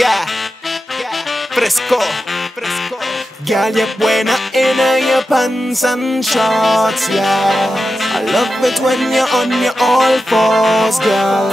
Yeah, fresco, fresco. Girl, you're buena in your pants and shorts, yeah. I love it when you're on your all fours, girl.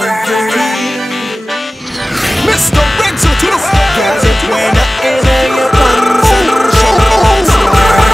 Mr. Renzo to the Girl, you're buena in your pants and shorts, yeah.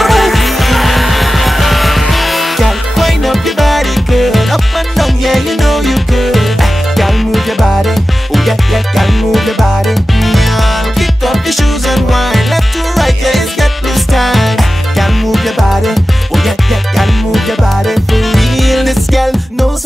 Girl, wind up your body, good. Up and down, yeah, you know you good. Eh, girl, move your body.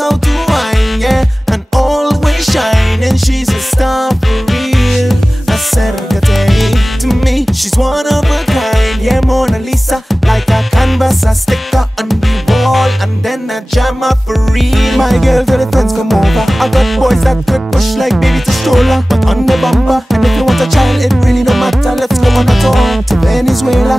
How to wine, yeah, and always shine. And she's a star for real. I okay, to me, she's one of a kind. Yeah, Mona Lisa, like a canvas, a sticker on the wall, and then a jammer for real. My girl, tell the friends come over. I got boys that quick push like baby to stroller, but on the bumper. And if you want a child, it really don't matter. Let's go on a tour to Venezuela.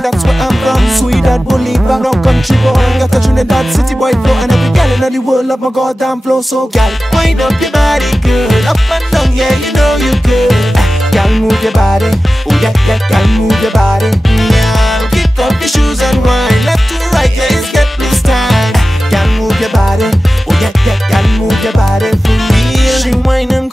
That's where I'm from. Sweetheart, Bolívar, no country boy. Got a Trinidad city boy flow, and girl world love my goddamn flow. So, gal, wind up your body, good, up and down, yeah, you know you good. Ah, Gal, move your body, oh yeah, yeah, gal, move your body. Gal, kick off your shoes and wine, left to right, yeah, it's get loose time. Gal, move your body, oh yeah, yeah, gal, move your body for real. She whine and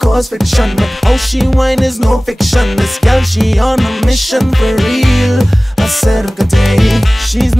cause fiction, how she whine is no fiction. This gal, she on a mission for real.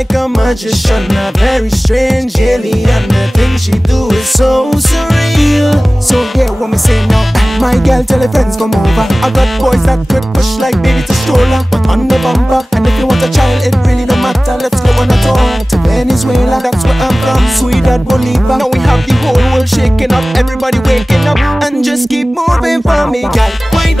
Like a magician, a very strange alien. The thing she do is so surreal. So yeah, what me say now? My girl, tell her friends come over. I got boys that quick push like baby to stroller, but on the bumper. And if you want a child, it really don't matter. Let's go on a tour to Venezuela. That's where I'm from, Sweetheart, Bolívar. Now we have the whole world shaking up, everybody waking up, and just keep moving for me, girl. Wind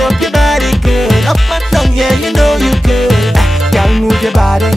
up your body, good, up and down, yeah, you know you. Ah, Girl, move your body,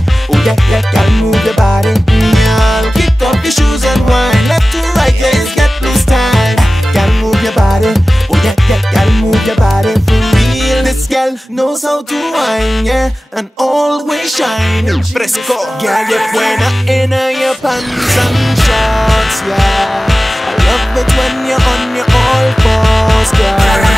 knows how to wine, yeah, and always shine. Fresco, girl, you're buena in your pants and shorts, yeah. I love it when you're on your fours.